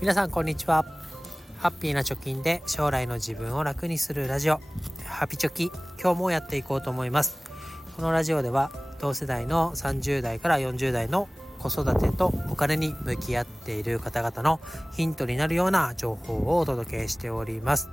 皆さんこんにちは。ハッピーな貯金で将来の自分を楽にするラジオ。ハピチョキ。今日もやっていこうと思います。このラジオでは同世代の30代から40代の子育てとお金に向き合っている方々のヒントになるような情報をお届けしております。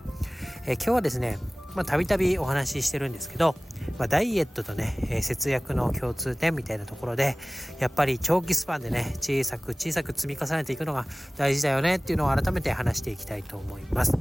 え今日はですねたびたびお話ししてるんですけど、まあ、ダイエットとね、え節約の共通点みたいなところでやっぱり長期スパンでね小さく小さく積み重ねていくのが大事だよねっていうのを改めて話していきたいと思います。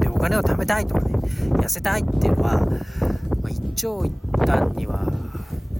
でお金を貯めたいとかね痩せたいっていうのは、まあ、一長一短には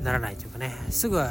ならないというかねすぐ明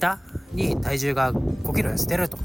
日に体重が5キロ痩せてるとか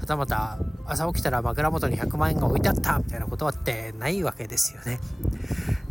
はたまた朝起きたら枕元に100万円が置いてあったみたいなことはってないわけですよね。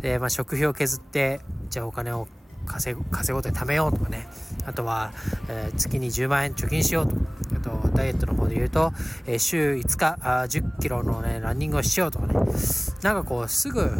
で、まあ、食費を削ってじゃあお金を稼ぐ稼ごうと貯めようとかね。あとは、えー、月に10万円貯金しようと。あとダイエットの方で言うと、えー、週5日あ1 0キロのねランニングをしようとかね。なんかこうすぐ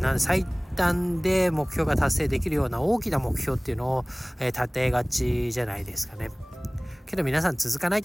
なん最短で目標が達成できるような大きな目標っていうのを、えー、立てがちじゃないですかね。けど皆さん続かない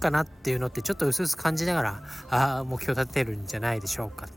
かなっていうのってちょっと薄々感じながらあ目標立てるんじゃないでしょうか。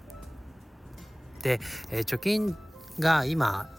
で、えー、貯金が今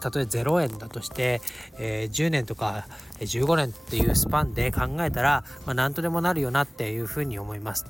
たとえ0円だとして、えー、10年とか15年っていうスパンで考えたら、まあ、何とでもなるよなっていうふうに思います。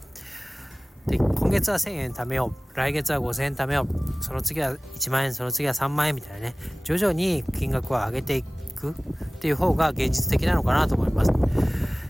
で今月は1000円貯めよう。来月は5000円貯めよう。その次は1万円その次は3万円みたいなね。徐々に金額を上げていくっていう方が現実的なのかなと思います。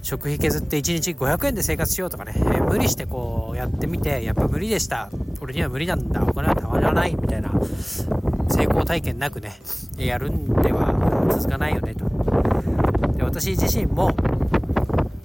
食費削って1日500円で生活しようとかね、えー、無理してこうやってみてやっぱ無理でした。俺には無理なんだ。お金はたまらないみたいな成功体験なくねやるんでは続かないよねと。で私自身も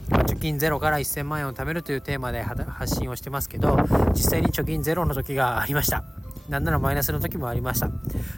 貯金ゼロから1000万円を貯めるというテーマで発信をしてますけど実際に貯金ゼロの時がありました。なんならマイナスの時もありました。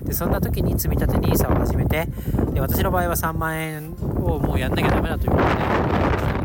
でそんな時に積み立て NISA を始めてで私の場合は3万円をもうやんなきゃダメだということで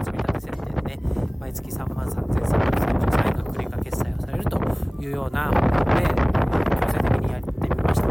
積み立て設定でね毎月3万3333円が繰り掛決済をされるというようなもので強制的にやってみました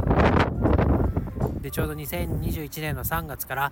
ちょうど2021年の3月から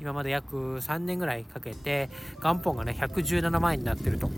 今まで約3年ぐらいかけて元本がね117万円になってると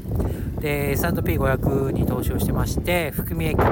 で S&P500 に投資をしてまして含み益も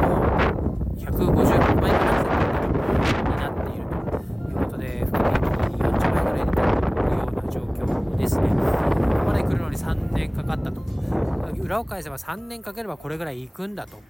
156万円からいになっているということで、含み益40万円ぐらい出てるような状況ですね。ここまで来るのに3年かかったと。裏を返せば3年かければこれぐらい行くんだと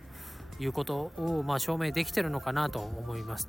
いうことを、まあ、証明できてるのかなと思います。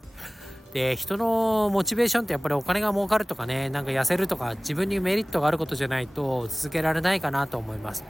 で人のモチベーションってやっぱりお金が儲かるとかねなんか痩せるとか自分にメリットがあることじゃないと続けられないかなと思います。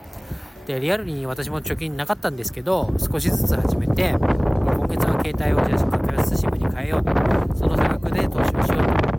でリアルに私も貯金なかったんですけど少しずつ始めて今月は携帯をじゃあ格安 SIM に変えようとその差額で投資をしようと。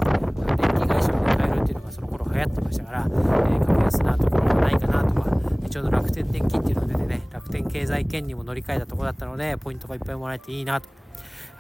電気会社を変えるっていうのがその頃流行ってましたから、えー、格安なところがないかなとかちょうど楽天電気っていうのが出てね楽天経済圏にも乗り換えたところだったのでポイントがいっぱいもらえていいなと。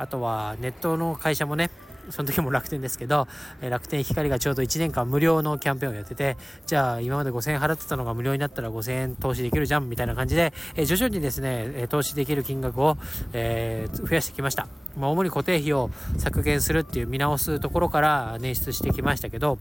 あとはネットの会社もねその時も楽天ですけど、え楽天光がちょうど1年間無料のキャンペーンをやってて、じゃあ今まで5000円払ってたのが無料になったら5000円投資できるじゃんみたいな感じで、え徐々にですね、投資できる金額を、えー、増やしてきました。まあ、主に固定費を削減するっていう見直すところから捻出してきましたけど、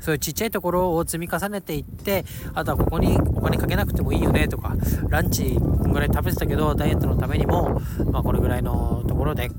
そういうちっちゃいところを積み重ねていって、あとはここにお金かけなくてもいいよねとか、ランチこんぐらい食べてたけど、ダイエットのためにも、まあこれぐらいのところで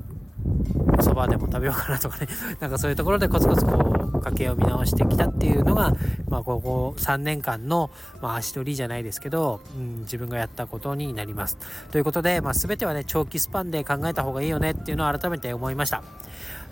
そばでも食べようかなとかね なんかそういうところでコツコツこう家計を見直してきたっていうのが、まあ、ここ3年間の、まあ、足取りじゃないですけど、うん、自分がやったことになります。ということで、まあ、全てはね長期スパンで考えた方がいいよねっていうのを改めて思いました。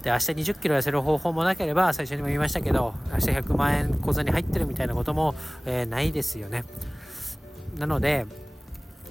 で明日2 0キロ痩せる方法もなければ最初にも言いましたけど明日100万円口座に入ってるみたいなことも、えー、ないですよね。なので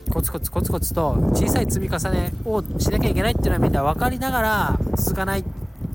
コツコツコツコツと小さい積み重ねをしなきゃいけないっていうのはみんな分かりながら続かない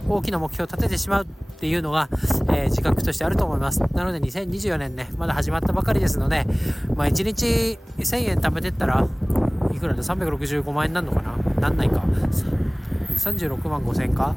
大きな目標を立ててしまうっていうのが、えー、自覚としてあると思います。なので2024年ねまだ始まったばかりですので、まあ、1日1000円貯めてったらいくらで365万円になるのかな？なんないか。36万5000円か？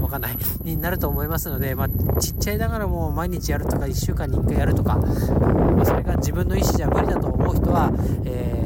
わかんない。になると思いますので、まあ、ちっちゃいながらも毎日やるとか、1週間に1回やるとか、まあ、それが自分の意思じゃ無理だと思う人は、えー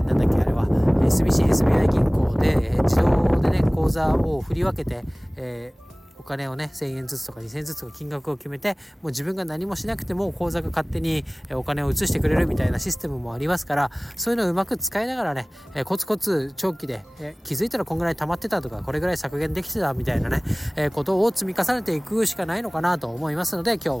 なんだっけあれは。SBC、SBI 銀行で、え自動でね口座を振り分けて、えお金をね1000円ずつとか2000円ずつとか金額を決めてもう自分が何もしなくても口座が勝手にお金を移してくれるみたいなシステムもありますからそういうのをうまく使いながらね、えコツコツ長期で、え気づいたらこんぐらい溜まってたとかこれぐらい削減できてたみたいなね、えことを積み重ねていくしかないのかなと思いますので今日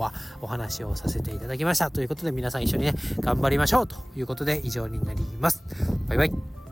はお話をさせていただきました。ということで皆さん一緒にね頑張りましょう。ということで以上になります。バイバイ。